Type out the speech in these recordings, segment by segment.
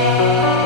Música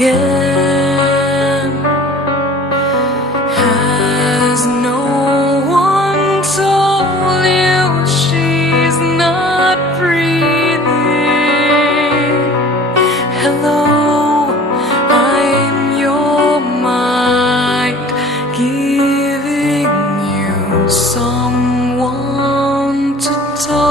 again.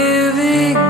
living.